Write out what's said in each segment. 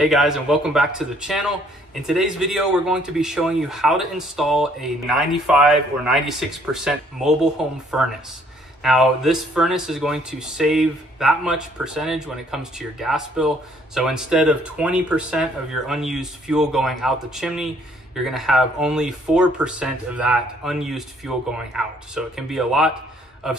Hey guys and welcome back to the channel. In today's video we're going to be showing you how to install a 95 or 96% mobile home furnace. Now this furnace is going to save that much percentage when it comes to your gas bill. So instead of 20% of your unused fuel going out the chimney, you're gonna have only 4% of that unused fuel going out. So it can be a lot of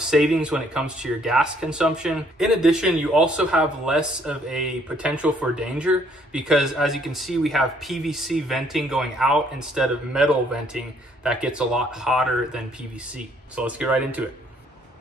savings when it comes to your gas consumption. In addition, you also have less of a potential for danger because as you can see, we have PVC venting going out instead of metal venting that gets a lot hotter than PVC. So let's get right into it.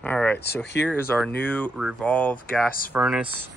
All right, so here is our new Revolv gas furnace.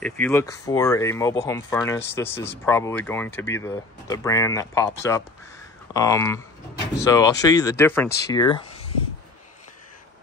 If you look for a mobile home furnace, this is probably going to be the, the brand that pops up. Um, so I'll show you the difference here.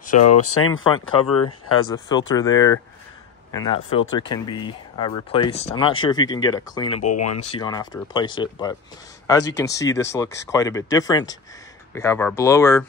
So same front cover has a filter there and that filter can be uh, replaced. I'm not sure if you can get a cleanable one so you don't have to replace it, but as you can see, this looks quite a bit different. We have our blower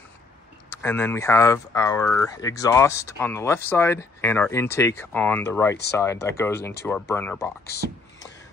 and then we have our exhaust on the left side and our intake on the right side that goes into our burner box.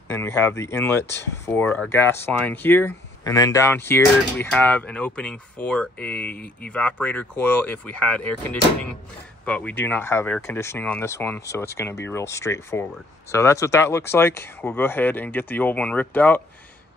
Then we have the inlet for our gas line here and then down here, we have an opening for a evaporator coil if we had air conditioning, but we do not have air conditioning on this one, so it's gonna be real straightforward. So that's what that looks like. We'll go ahead and get the old one ripped out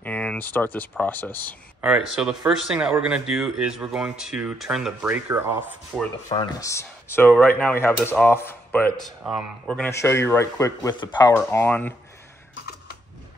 and start this process. All right, so the first thing that we're gonna do is we're going to turn the breaker off for the furnace. So right now we have this off, but um, we're gonna show you right quick with the power on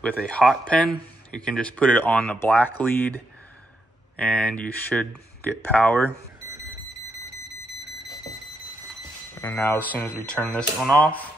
with a hot pen you can just put it on the black lead and you should get power. And now as soon as we turn this one off,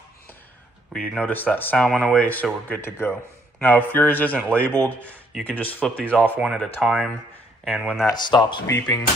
we notice that sound went away, so we're good to go. Now, if yours isn't labeled, you can just flip these off one at a time. And when that stops beeping,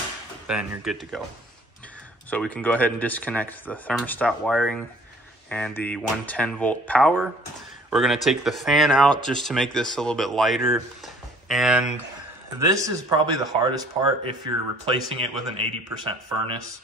then you're good to go. So we can go ahead and disconnect the thermostat wiring and the 110 volt power. We're gonna take the fan out just to make this a little bit lighter. And this is probably the hardest part if you're replacing it with an 80% furnace.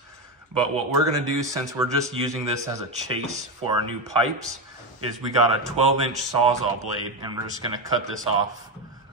But what we're gonna do since we're just using this as a chase for our new pipes is we got a 12 inch Sawzall blade and we're just gonna cut this off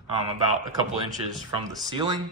um, about a couple inches from the ceiling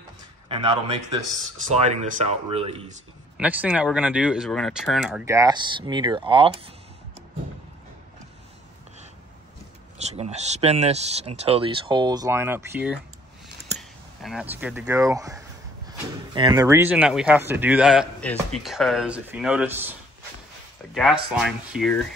and that'll make this sliding this out really easy. Next thing that we're gonna do is we're gonna turn our gas meter off So we're gonna spin this until these holes line up here and that's good to go. And the reason that we have to do that is because if you notice the gas line here,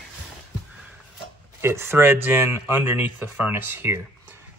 it threads in underneath the furnace here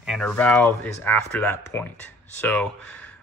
and our valve is after that point. So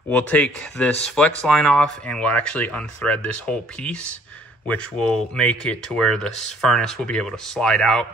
we'll take this flex line off and we'll actually unthread this whole piece, which will make it to where this furnace will be able to slide out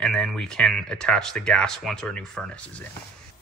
and then we can attach the gas once our new furnace is in.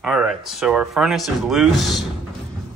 All right, so our furnace is loose.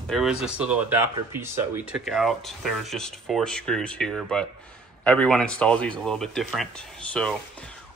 There was this little adapter piece that we took out. There was just four screws here, but everyone installs these a little bit different. So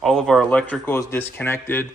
all of our electrical is disconnected.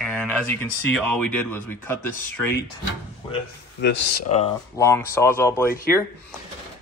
And as you can see, all we did was we cut this straight with this uh, long Sawzall blade here.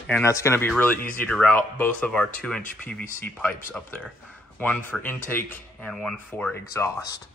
And that's gonna be really easy to route both of our two inch PVC pipes up there one for intake and one for exhaust.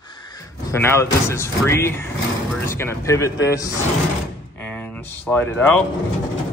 So now that this is free, we're just gonna pivot this and slide it out,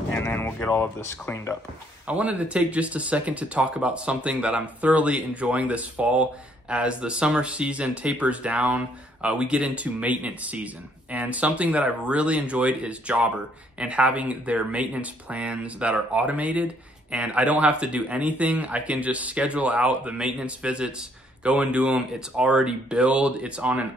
and then we'll get all of this cleaned up. I wanted to take just a second to talk about something that I'm thoroughly enjoying this fall. As the summer season tapers down, uh, we get into maintenance season. And something that I've really enjoyed is Jobber and having their maintenance plans that are automated and I don't have to do anything. I can just schedule out the maintenance visits, go and do them. It's already billed. It's on an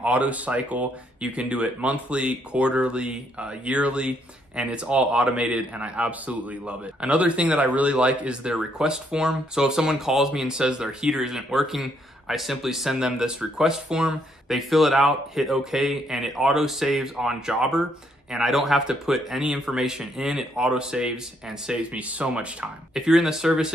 auto cycle. You can do it monthly, quarterly, uh, yearly, and it's all automated and I absolutely love it. Another thing that I really like is their request form. So if someone calls me and says their heater isn't working, I simply send them this request form. They fill it out, hit okay, and it auto saves on Jobber and I don't have to put any information in, it auto saves and saves me so much time. If you're in the service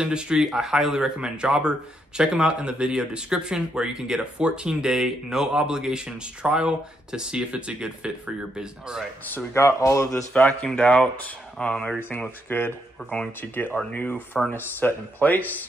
industry, I highly recommend Jobber. Check them out in the video description where you can get a 14 day, no obligations trial to see if it's a good fit for your business. All right, so we got all of this vacuumed out. Um, everything looks good. We're going to get our new furnace set in place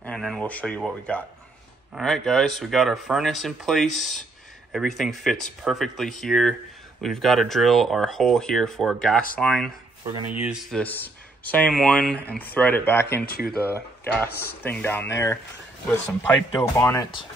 and then we'll show you what we got. All right, guys, we got our furnace in place. Everything fits perfectly here. We've got to drill our hole here for a gas line. We're gonna use this same one and thread it back into the gas thing down there with some pipe dope on it.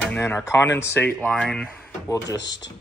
And then our condensate line will just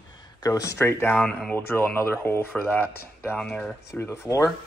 go straight down and we'll drill another hole for that down there through the floor.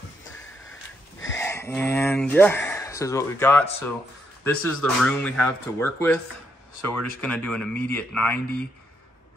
And yeah, this is what we got. So this is the room we have to work with. So we're just gonna do an immediate 90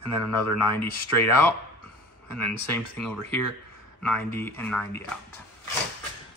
and then another 90 straight out. And then same thing over here, 90 and 90 out.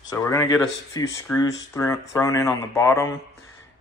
So we're gonna get a few screws thrown in on the bottom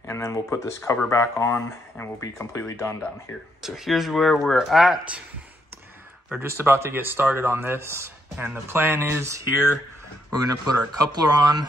and then we'll put this cover back on and we'll be completely done down here. So here's where we're at. We're just about to get started on this. And the plan is here, we're gonna put our coupler on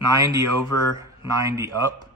90 over, 90 up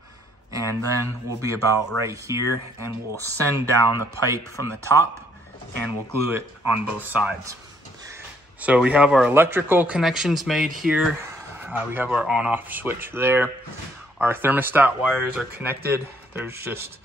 and then we'll be about right here and we'll send down the pipe from the top and we'll glue it on both sides. So we have our electrical connections made here. Uh, we have our on off switch there. Our thermostat wires are connected. There's just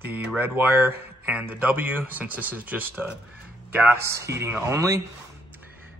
the red wire and the W since this is just a gas heating only.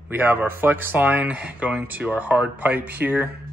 We have our flex line going to our hard pipe here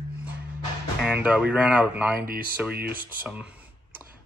and uh, we ran out of 90s so we used some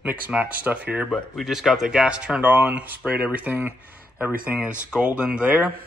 mix match stuff here but we just got the gas turned on sprayed everything. Everything is golden there.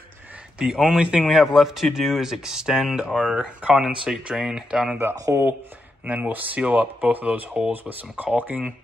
The only thing we have left to do is extend our condensate drain down into that hole and then we'll seal up both of those holes with some caulking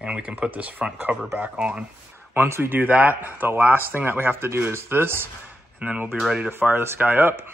and we can put this front cover back on. Once we do that the last thing that we have to do is this and then we'll be ready to fire this guy up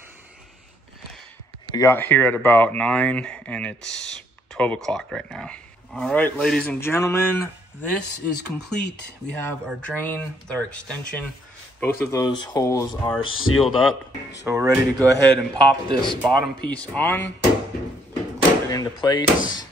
we got here at about 9 and it's 12 o'clock right now. All right, ladies and gentlemen, this is complete. We have our drain with our extension. Both of those holes are sealed up. So we're ready to go ahead and pop this bottom piece on, clip it into place.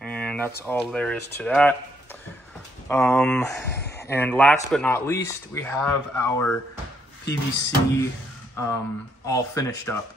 And that's all there is to that. Um, and last but not least, we have our PVC um, all finished up.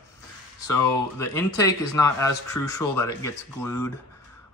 So the intake is not as crucial that it gets glued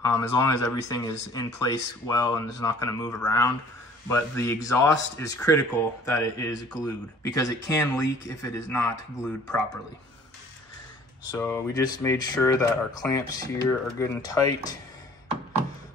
um, as long as everything is in place well and is not gonna move around. But the exhaust is critical that it is glued because it can leak if it is not glued properly. So we just made sure that our clamps here are good and tight.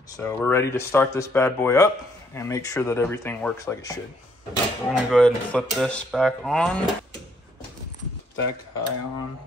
So we're ready to start this bad boy up and make sure that everything works like it should. We're gonna go ahead and flip this back on. Put that guy on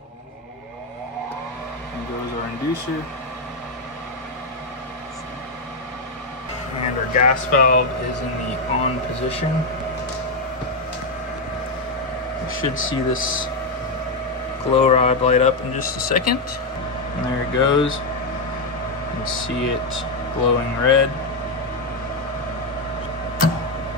goes our inducer. And our gas valve is in the on position. You should see this glow rod light up in just a second. And there it goes. You can see it glowing red.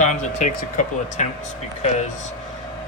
Sometimes it takes a couple attempts because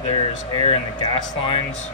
there's air in the gas lines.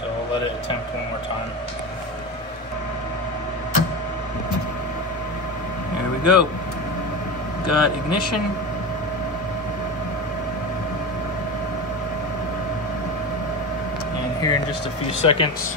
So I'll let it attempt one more time. There we go. Got ignition. And here in just a few seconds,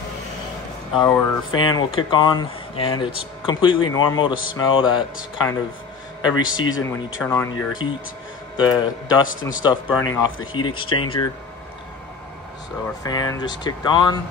our fan will kick on and it's completely normal to smell that kind of every season when you turn on your heat the dust and stuff burning off the heat exchanger. So our fan just kicked on.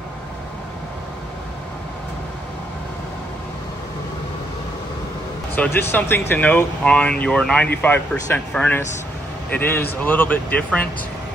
So just something to note on your 95% furnace, it is a little bit different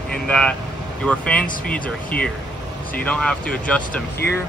in that your fan speeds are here. So you don't have to adjust them here.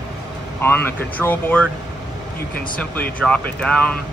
On the control board, you can simply drop it down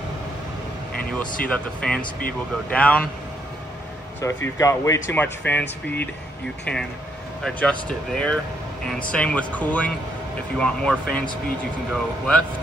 and you will see that the fan speed will go down so if you've got way too much fan speed, you can adjust it there. And same with cooling. If you want more fan speed, you can go left.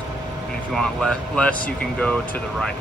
And if you want le less, you can go to the right.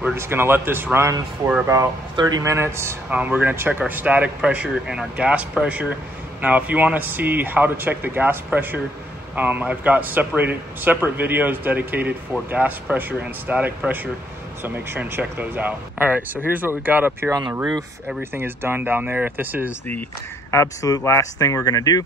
We're just gonna let this run for about 30 minutes. Um, we're gonna check our static pressure and our gas pressure. Now, if you wanna see how to check the gas pressure, um, I've got separated separate videos dedicated for gas pressure and static pressure. So make sure and check those out. All right, so here's what we got up here on the roof. Everything is done down there. This is the absolute last thing we're gonna do.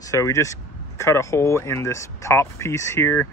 So we just cut a hole in this top piece here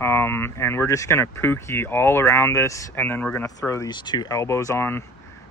Um, and we're just gonna pookie all around this and then we're gonna throw these two elbows on,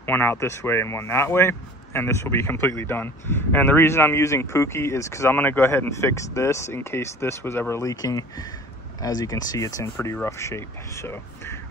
one out this way and one that way and this will be completely done. And the reason I'm using Pookie is because I'm gonna go ahead and fix this in case this was ever leaking. As you can see, it's in pretty rough shape. So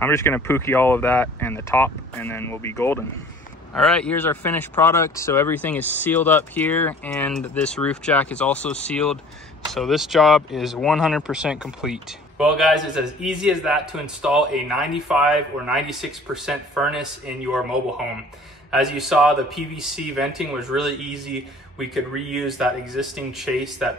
I'm just gonna Pookie all of that and the top and then we'll be golden. All right, here's our finished product. So everything is sealed up here and this roof jack is also sealed. So this job is 100% complete. Well guys, it's as easy as that to install a 95 or 96% furnace in your mobile home. As you saw, the PVC venting was really easy. We could reuse that existing chase that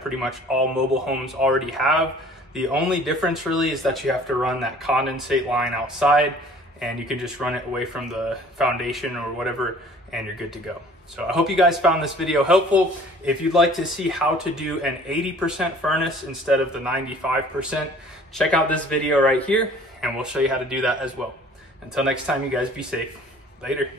pretty much all mobile homes already have. The only difference really is that you have to run that condensate line outside and you can just run it away from the foundation or whatever and you're good to go. So I hope you guys found this video helpful. If you'd like to see how to do an 80% furnace instead of the 95%, check out this video right here and we'll show you how to do that as well. Until next time, you guys be safe. Later.